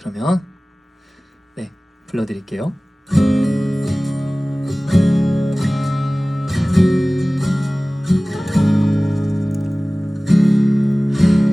그러면 네 불러드릴게요.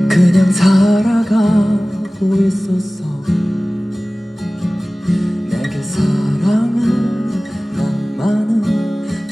그냥 살아가고 있었어.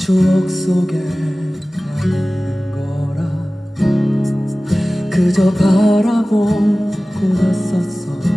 추억 속에 남는 거라. 그저 바라보고 있었어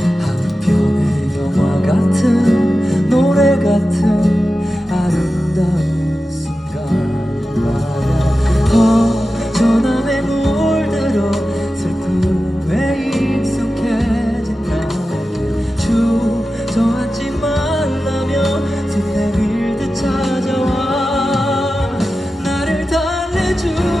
to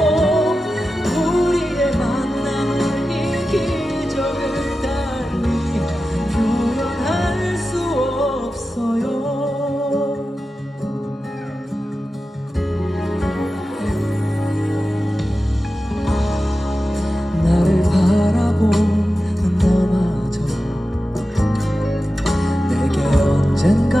언젠가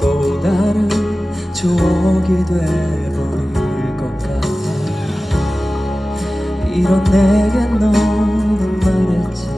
또 다른 추억이 돼버릴 것 같아. 이런 내게 너는 말했지.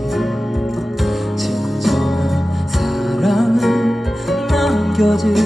진정한 사랑은 남겨질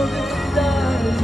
모든 나를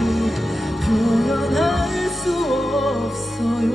표현할 수 없어요.